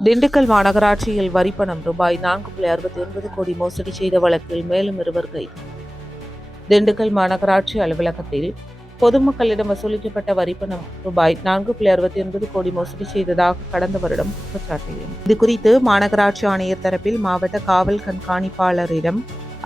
திண்டுக்கல் மாநகராட்சியில் வரிப்பணம் ரூபாய் நான்கு புள்ளி அறுபத்தி ஒன்பது கோடி மோசடி செய்த வழக்கில் மேலும் இருவர் கைது. திண்டுக்கல் மாநகராட்சி அலுவலகத்தில் பொதுமக்களிடம் வசூலிக்கப்பட்ட வரிப்பணம் ரூபாய் நான்கு புள்ளி அறுபத்தி ஒன்பது கோடி மோசடி செய்ததாக கடந்த வருடம் குற்றச்சாட்டியது இது குறித்து மாநகராட்சி ஆணையர் தரப்பில் மாவட்ட காவல் கண்காணிப்பாளரிடம்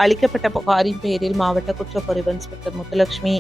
அளிக்கப்பட்ட புகாரின் பேரில் மாவட்ட குற்றப்பொறிவு இன்ஸ்பெக்டர் முத்துலட்சுமி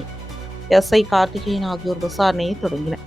எஸ்ஐ கார்த்திகேயன் ஆகியோர் விசாரணையை தொடங்கினர்.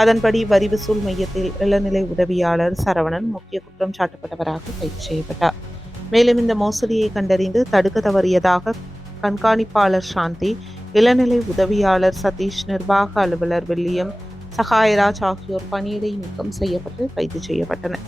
அதன்படி வரி வசூல் மையத்தில் இளநிலை உதவியாளர் சரவணன் முக்கிய குற்றம் சாட்டப்பட்டவராக கைது செய்யப்பட்டார். மேலும் இந்த மோசடியை கண்டறிந்து தடுக்க தவறியதாக கண்காணிப்பாளர் சாந்தி இளநிலை உதவியாளர் சதீஷ் நிர்வாக அலுவலர் வில்லியம் சகாயராஜ் ஆகியோர் பணியிடை நீக்கம் செய்யப்பட்டு கைது செய்யப்பட்டனர்.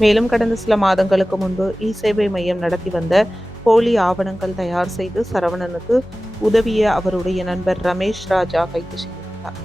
மேலும் கடந்த சில மாதங்களுக்கு முன்பு இ சேவை மையம் நடத்தி வந்த போலி ஆவணங்கள் தயார் செய்து சரவணனுக்கு உதவிய அவருடைய நண்பர் ரமேஷ் ராஜா கைது செய்யப்பட்டார்.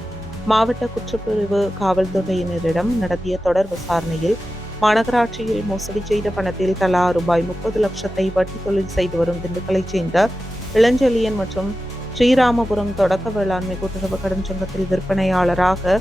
மாவட்ட குற்றப்பிரிவு காவல்துறையினரிடம் நடத்திய தொடர் விசாரணையில் மாநகராட்சியில் மோசடி செய்த பணத்தில் தலா ரூபாய் முப்பது லட்சத்தை வட்டி தொழில் செய்து வரும் திண்டுக்கலைச் சேர்ந்த இளஞ்செழியன் மற்றும் ஸ்ரீராமபுரம் தொடக்க வேளாண்மை கூட்டுறவு கடன் சங்கத்தில் விற்பனையாளராக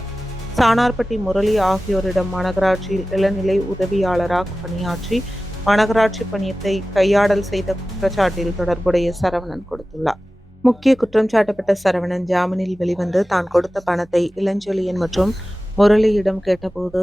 சானார்பட்டி முரளி ஆகியோரிடம் மாநகராட்சியில் இளநிலை உதவியாளராக பணியாற்றி மாநகராட்சி பணியத்தை கையாடல் செய்த குற்றச்சாட்டில் தொடர்புடைய சரவணன் கொடுத்துள்ளார். முக்கிய குற்றம் சாட்டப்பட்ட சரவணன் ஜாமீனில் வெளிவந்து தான் கொடுத்த பணத்தை இளஞ்செழியன் மற்றும் முரளியிடம் கேட்டபோது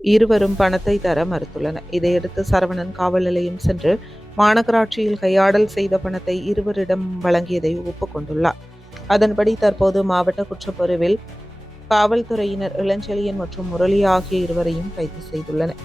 இருவரும் பணத்தை தர மறுத்துள்ளனர். இதையடுத்து சரவணன் காவல் நிலையம் சென்று மாநகராட்சியில் கையாடல் செய்த பணத்தை இருவரிடம் வழங்கியதை ஒப்புக்கொண்டுள்ளார் அதன்படி தற்போது மாவட்ட குற்றப்பிரிவில் காவல்துறையினர் இளஞ்செழியன் மற்றும் முரளி ஆகிய இருவரையும் கைது செய்துள்ளனர்.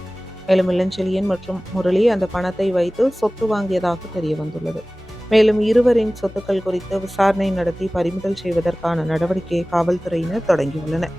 மேலும் இளஞ்செழியன் மற்றும் முரளி அந்த பணத்தை வைத்து சொத்து வாங்கியதாக தெரிய வந்துள்ளது மேலும் இருவரின் சொத்துக்கள் குறித்து விசாரணை நடத்தி பறிமுதல் செய்வதற்கான நடவடிக்கையை காவல்துறையினர் தொடங்கியுள்ளனர்.